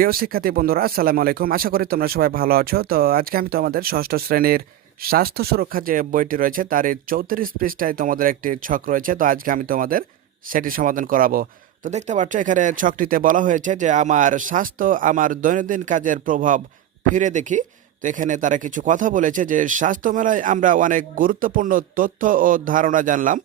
প্রিয় শিক্ষার্থী বন্ধুরা, আসসালামু আলাইকুম। আশা করি তোমরা সবাই ভালো আছো। তো আজকে আমি তোমাদের ষষ্ঠ শ্রেণির স্বাস্থ্য সুরক্ষা যে বইটি রয়েছে, তার এই চৌত্রিশ পৃষ্ঠায় তোমাদের একটি ছক রয়েছে। তো আজকে আমি তোমাদের সেটি সমাধান করাবো। তো দেখতে পাচ্ছ, এখানে ছকটিতে বলা হয়েছে যে, আমার স্বাস্থ্য, আমার দৈনন্দিন কাজের প্রভাব ফিরে দেখি। তো এখানে তারা কিছু কথা বলেছে যে স্বাস্থ্য মেলায় আমরা অনেক গুরুত্বপূর্ণ তথ্য ও ধারণা জানলাম।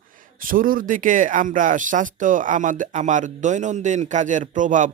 শুরুর দিকে আমরা স্বাস্থ্য আমাদের আমার দৈনন্দিন কাজের প্রভাব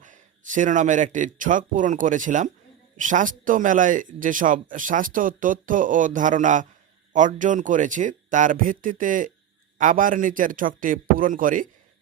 শিরোনামের একটি ছক পূরণ করেছিলাম। স্বাস্থ্য মেলায় যেসব স্বাস্থ্য তথ্য ও ধারণা অর্জন করেছি, তার ভিত্তিতে আবার নিচের ছকটি পূরণ করি।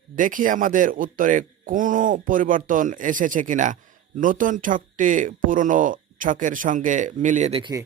দেখি আমাদের উত্তরে কোনো পরিবর্তন এসেছে কিনা। নতুন ছকটি পুরনো ছকের সঙ্গে মিলিয়ে দেখি।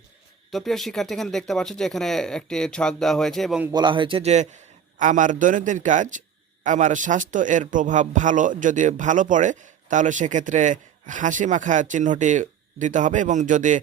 তো প্রিয় শিক্ষার্থী, এখানে দেখতে পাচ্ছ যে এখানে একটি ছক দেওয়া হয়েছে এবং বলা হয়েছে যে আমার দৈনন্দিন কাজ, আমার স্বাস্থ্য এর প্রভাব ভালো, যদি ভালো পড়ে তাহলে সেক্ষেত্রে হাসি মাখা চিহ্নটি দিতে হবে এবং যদি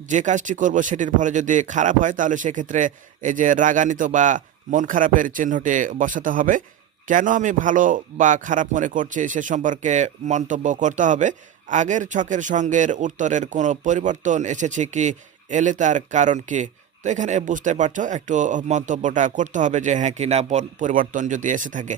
যে কাজটি করব সেটির ফলে যদি খারাপ হয়, তাহলে সেক্ষেত্রে এই যে রাগান্বিত বা মন খারাপের চিহ্নটি বসাতে হবে। কেন আমি ভালো বা খারাপ মনে করছি সে সম্পর্কে মন্তব্য করতে হবে? আগের ছকের সঙ্গের উত্তরের কোনো পরিবর্তন এসেছে কি? এলে তার কারণ কি? তো এখানে বুঝতে পারছ, একটু মন্তব্যটা করতে হবে যে হ্যাঁ কি না পর- পরিবর্তন যদি এসে থাকে।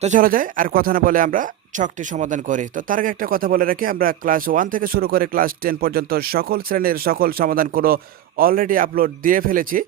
তো চলো যাই, আর কথা না বলে আমরা ছকটি সমাধান করি। তো তার আগে একটা কথা বলে রাখি, আমরা ক্লাস ওয়ান থেকে শুরু করে ক্লাস টেন পর্যন্ত সকল শ্রেণির সকল সমাধান কোনো অলরেডি আপলোড দিয়ে ফেলেছি,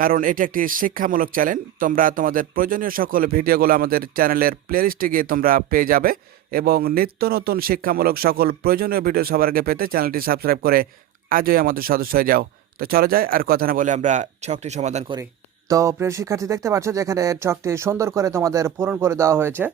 কারণ এটি একটি শিক্ষামূলক চ্যানেল তোমরা তোমাদের প্রয়োজনীয় সকল ভিডিওগুলো আমাদের চ্যানেলের প্লেলিস্টে গিয়ে তোমরা পেয়ে যাবে এবং নিত্য নতুন শিক্ষামূলক সকল প্রয়োজনীয় ভিডিও সবার আগে পেতে চ্যানেলটি সাবস্ক্রাইব করে আজই আমাদের সদস্য হয়ে যাও। তো চলো যাই, আর কথা না বলে আমরা ছকটি সমাধান করি। তো প্রিয় শিক্ষার্থী, দেখতে পাচ্ছ যে এখানে ছকটি সুন্দর করে তোমাদের পূরণ করে দেওয়া হয়েছে।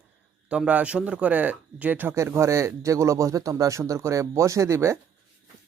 তোমরা সুন্দর করে যে ছকের ঘরে যেগুলো বসবে তোমরা সুন্দর করে বসে দিবে,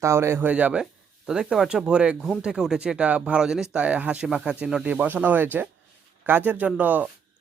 তাহলে হয়ে যাবে। তো দেখতে পাচ্ছ, ভোরে ঘুম থেকে উঠেছি, এটা ভালো জিনিস, তাই হাসি মাখা চিহ্নটি বসানো হয়েছে। কাজের জন্য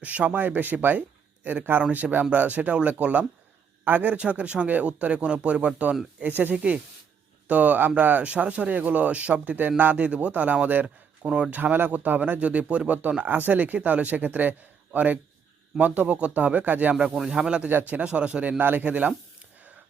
সময় বেশি পাই, এর কারণ হিসেবে আমরা সেটা উল্লেখ করলাম। আগের ছকের সঙ্গে উত্তরে কোনো পরিবর্তন এসেছে কি? তো আমরা সরাসরি এগুলো সবটিতে না দিয়ে দেবো, তাহলে আমাদের কোনো ঝামেলা করতে হবে না। যদি পরিবর্তন আসে লিখি, তাহলে সেক্ষেত্রে অনেক মন্তব্য করতে হবে। কাজে আমরা কোনো ঝামেলাতে যাচ্ছি না, সরাসরি না লিখে দিলাম।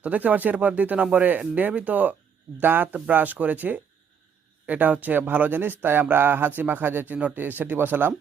তো দেখতে পাচ্ছি এরপর দ্বিতীয় নম্বরে, নিয়মিত দাঁত ব্রাশ করেছি। এটা হচ্ছে ভালো জিনিস, তাই আমরা হাসি মাখা যে চিহ্নটি, সেটি বসালাম।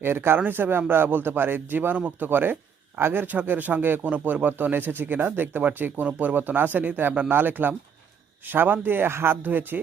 এর কারণ হিসেবে আমরা বলতে পারি, জীবাণুমুক্ত করে আগের ছকের সঙ্গে কোনো পরিবর্তন এসেছে কিনা, দেখতে পাচ্ছি কোনো পরিবর্তন আসেনি, তাই আমরা না লিখলাম। সাবান দিয়ে হাত ধুয়েছি।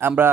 আমরা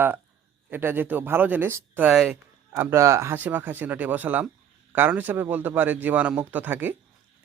এটা যেহেতু ভালো জিনিস, তাই আমরা হাসি মাখা চিহ্নটি বসালাম। কারণ হিসেবে বলতে পারি জীবাণু মুক্ত থাকি।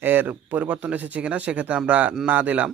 এর পরিবর্তন এসেছে কিনা সেক্ষেত্রে আমরা না দিলাম।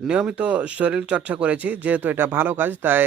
নিয়মিত শরীর চর্চা করেছি, যেহেতু এটা ভালো কাজ, তাই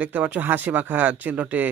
দেখতে পাচ্ছ হাসি মাখা চিহ্নটি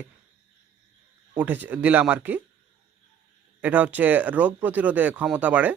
উঠেছে, দিলাম আর কি। এটা হচ্ছে রোগ প্রতিরোধে ক্ষমতা বাড়ে।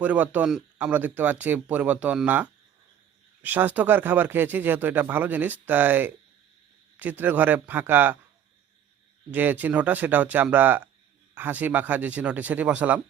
পরিবর্তন আমরা দেখতে পাচ্ছি, পরিবর্তন না। স্বাস্থ্যকর খাবার খেয়েছি, যেহেতু এটা ভালো জিনিস, তাই চিত্রের ঘরে ফাঁকা যে চিহ্নটা, সেটা হচ্ছে আমরা হাসি মাখা যে চিহ্নটি, সেটি বসালাম।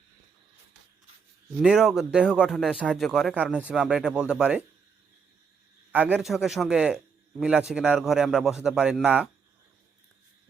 নিরোগ দেহ গঠনে সাহায্য করে, কারণ হিসেবে আমরা এটা বলতে পারি, আগের ছকের সঙ্গে মিল আছে কিনা আর ঘরে আমরা বসাতে পারি না।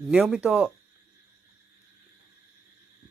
নিয়মিত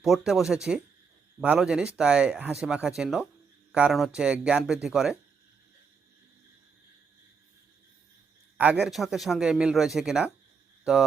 পড়তে বসেছি, ভালো জিনিস, তাই হাসি মাখা চিহ্ন, কারণ হচ্ছে জ্ঞান বৃদ্ধি করে। আগের ছকের সঙ্গে মিল রয়েছে কিনা? তো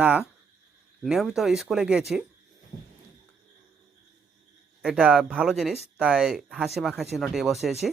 না, নিয়মিত স্কুলে গিয়েছি। এটা ভালো জিনিস, তাই হাসি মাখা চিহ্নটি বসিয়েছি।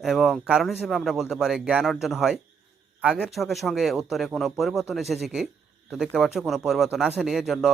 এবং কারণ হিসেবে আমরা বলতে পারি জ্ঞান অর্জন হয়। আগের ছকের সঙ্গে উত্তরে কোনো পরিবর্তন এসেছে কি? তো দেখতে পাচ্ছ, কোনো পরিবর্তন আসেনি এর জন্য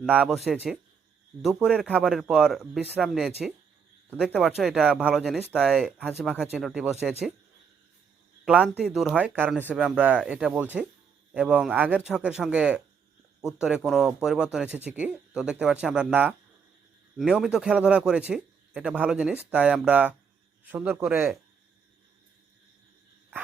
না বসিয়েছি। দুপুরের খাবারের পর বিশ্রাম নিয়েছি। তো দেখতে পাচ্ছ, এটা ভালো জিনিস, তাই হাসি মাখা চিহ্নটি বসিয়েছি। ক্লান্তি দূর হয়, কারণ হিসেবে আমরা এটা বলছি। এবং আগের ছকের সঙ্গে উত্তরে কোনো পরিবর্তন এসেছে কি? তো দেখতে পাচ্ছি আমরা না। নিয়মিত খেলাধুলা করেছি, এটা ভালো জিনিস। তাই আমরা সুন্দর করে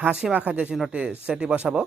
হাসি মাখা যে চিহ্নটি, সেটি বসাবো।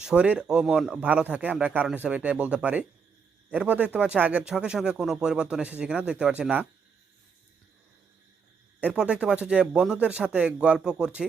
শরীর ও মন ভালো থাকে, আমরা কারণ হিসেবে এটাই বলতে পারি। এরপর দেখতে পাচ্ছি আগের ছকের সঙ্গে কোনো পরিবর্তন এসেছে কিনা, দেখতে পাচ্ছি না। এরপর দেখতে পাচ্ছ যে বন্ধুদের সাথে গল্প করছি।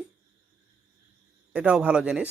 এটাও ভালো জিনিস।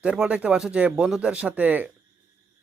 তো এরপর দেখতে পাচ্ছ যে বন্ধুদের সাথে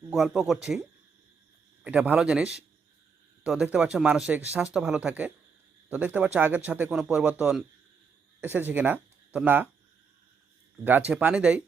গল্প করছি। এটা ভালো জিনিস। তো দেখতে পাচ্ছ মানসিক স্বাস্থ্য ভালো থাকে। তো দেখতে পাচ্ছ আগের সাথে কোনো পরিবর্তন এসেছে কি না তো না। গাছে পানি দেয়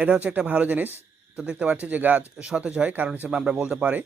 এটা হচ্ছে একটা ভালো জিনিস। তো দেখতে পাচ্ছি যে গাছ সতেজ হয়, কারণ হিসেবে আমরা বলতে পারি।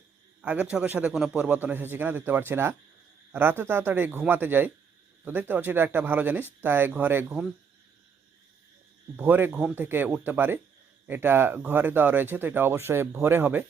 আগের ছকের সাথে কোনো পরিবর্তন এসেছে কিনা দেখতে পাচ্ছি না। রাতে তাড়াতাড়ি ঘুমাতে যাই। তো দেখতে পাচ্ছি এটা একটা ভালো জিনিস, তাই ঘরে ঘুম, ভোরে ঘুম থেকে উঠতে পারি। এটা ঘরে দেওয়া রয়েছে, তো এটা অবশ্যই ভোরে হবে।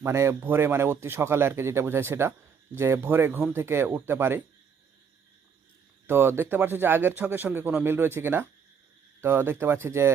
মানে ভোরে মানে অতি সকালে আর কি যেটা বোঝায় সেটা, যে ভোরে ঘুম থেকে উঠতে পারি। তো দেখতে পাচ্ছি যে আগের ছকের সঙ্গে কোনো মিল রয়েছে কিনা। তো দেখতে পাচ্ছি যে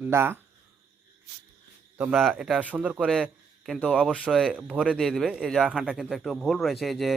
না। তোমরা এটা সুন্দর করে কিন্তু অবশ্যই ভরে দিয়ে দিবে। এই জায়গাখানটা কিন্তু একটু ভুল রয়েছে যে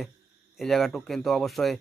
এই জায়গাটুক কিন্তু অবশ্যই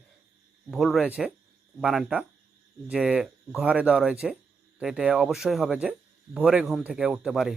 ভুল রয়েছে বানানটা যে ঘরে দেওয়া রয়েছে। তো এটা অবশ্যই হবে যে ভোরে ঘুম থেকে উঠতে পারি।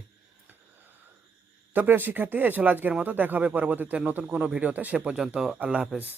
তো প্রিয় শিক্ষার্থী এছাড়া আজকের মতো। দেখা হবে পরবর্তীতে নতুন কোনো ভিডিওতে। সে পর্যন্ত আল্লাহ হাফেজ।